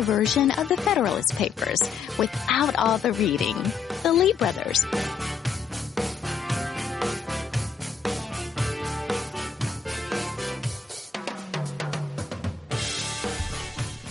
your version of the Federalist Papers without all the reading. The Lee Brothers.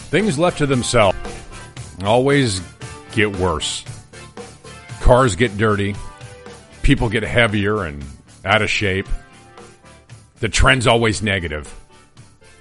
Things left to themselves always get worse. Cars get dirty. People get heavier and out of shape. The trend's always negative.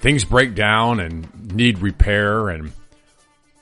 Things break down and need repair, and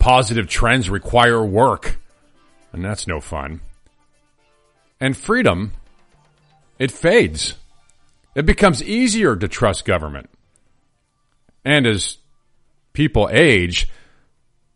positive trends require work. And that's no fun. And freedom, it fades. It becomes easier to trust government. And as people age,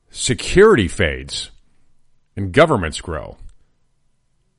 security fades and governments grow.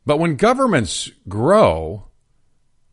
But when governments grow,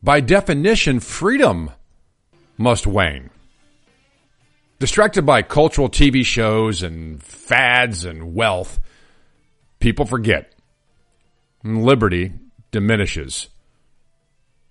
by definition, freedom must wane. Distracted by cultural TV shows and fads and wealth, people forget. And liberty diminishes.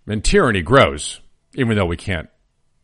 And tyranny grows, even though we can't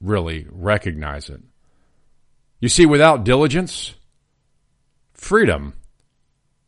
really recognize it. You see, without diligence, freedom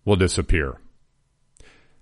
will disappear.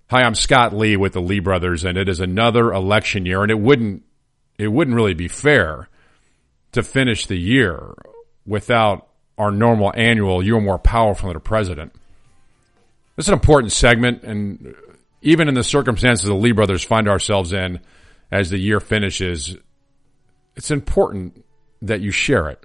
Hi, I'm Scott Lee with the Lee Brothers, and it is another election year, and it wouldn't it wouldn't really be fair to finish the year without our normal annual "You're more powerful than a president." This is an important segment, and even in the circumstances the Lee Brothers find ourselves in as the year finishes, it's important that you share it.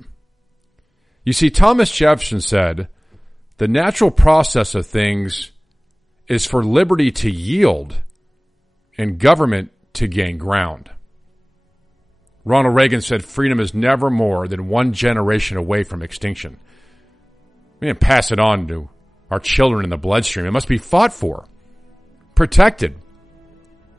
You see, Thomas Jefferson said, the natural process of things is for liberty to yield and government to gain ground. Ronald Reagan said freedom is never more than one generation away from extinction. We can pass it on to our children in the bloodstream. It must be fought for, protected,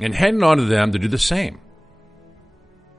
and handed on to them to do the same.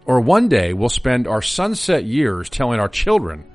Or one day we'll spend our sunset years telling our children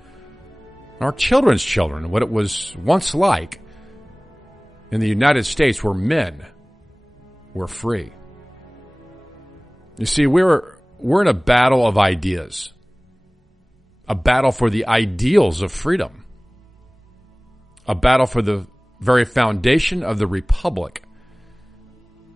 our children's children what it was once like in the United States where men were free. You see, we're, we're in a battle of ideas, a battle for the ideals of freedom, a battle for the very foundation of the republic.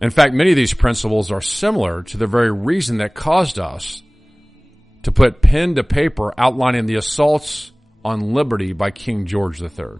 In fact, many of these principles are similar to the very reason that caused us to put pen to paper outlining the assaults on liberty by King George III.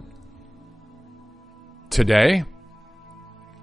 Today,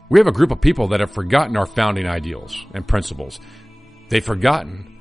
we have a group of people that have forgotten our founding ideals and principles. They've forgotten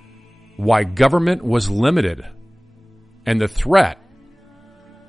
why government was limited and the threat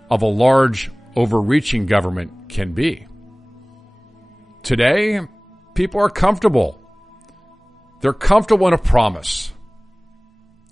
of a large, overreaching government can be. Today, people are comfortable. They're comfortable in a promise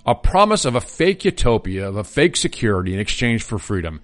a promise of a fake utopia, of a fake security in exchange for freedom,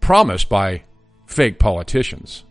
promised by fake politicians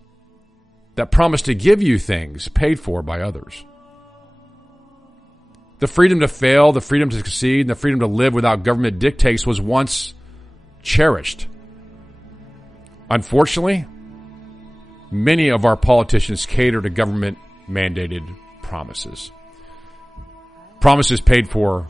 that promise to give you things paid for by others. The freedom to fail, the freedom to succeed, and the freedom to live without government dictates was once cherished. Unfortunately, many of our politicians cater to government mandated promises. Promises paid for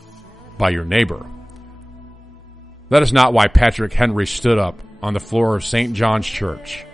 by your neighbor. That is not why Patrick Henry stood up on the floor of St. John's Church,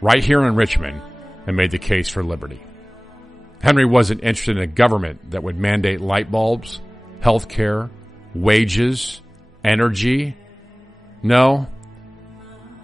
right here in Richmond, and made the case for liberty. Henry wasn't interested in a government that would mandate light bulbs, health care, wages, energy. No.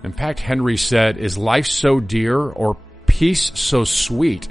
In fact, Henry said, Is life so dear or peace so sweet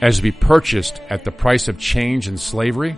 as to be purchased at the price of change and slavery?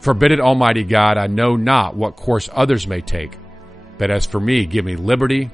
Forbid it, Almighty God, I know not what course others may take, but as for me, give me liberty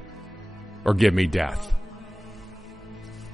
or give me death.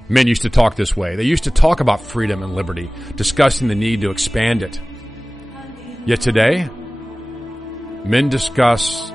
Men used to talk this way. They used to talk about freedom and liberty, discussing the need to expand it. Yet today, men discuss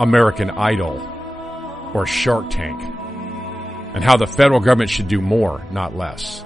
American Idol or Shark Tank and how the federal government should do more, not less.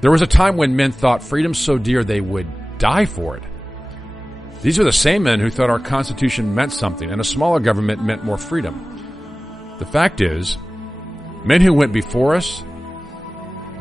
There was a time when men thought freedom so dear they would die for it. These are the same men who thought our Constitution meant something and a smaller government meant more freedom. The fact is, men who went before us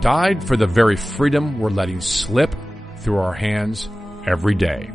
died for the very freedom we're letting slip through our hands every day.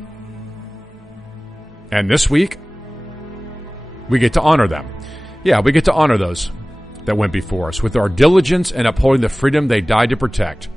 And this week, We get to honor them. Yeah, we get to honor those that went before us with our diligence and upholding the freedom they died to protect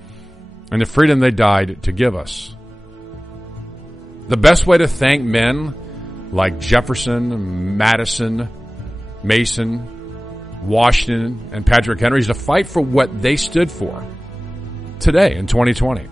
and the freedom they died to give us. The best way to thank men like Jefferson, Madison, Mason, Washington, and Patrick Henry to fight for what they stood for today in 2020.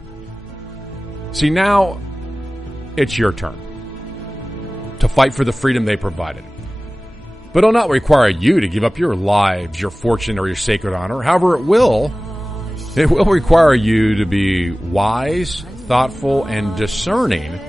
See, now it's your turn to fight for the freedom they provided. But it'll not require you to give up your lives, your fortune, or your sacred honor. However, it will. It will require you to be wise, thoughtful, and discerning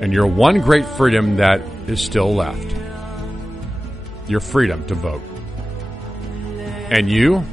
in your one great freedom that is still left. Your freedom to vote. And you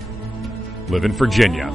live in Virginia.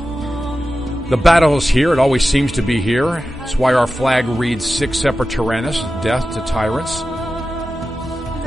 The battle is here. It always seems to be here. That's why our flag reads Sic Semper Tyrannis, death to tyrants.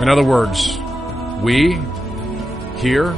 In other words, we here,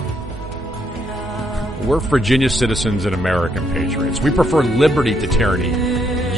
we're Virginia citizens and American patriots. We prefer liberty to tyranny.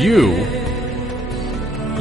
You,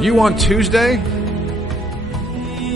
you on Tuesday,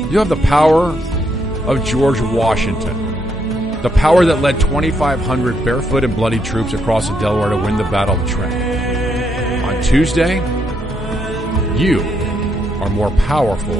you have the power of George Washington. The power that led 2,500 barefoot and bloody troops across the Delaware to win the Battle of Trenton. On Tuesday, you are more powerful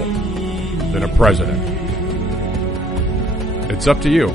than a president. It's up to you.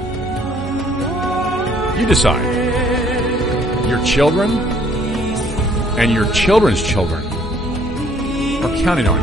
You decide. Your children and your children's children are counting on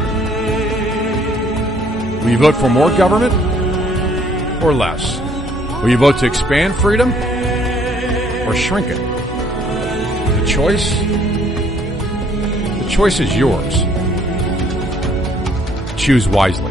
you. You vote for more government or less? Will you vote to expand freedom or shrink it? The choice, the choice is yours. Choose wisely.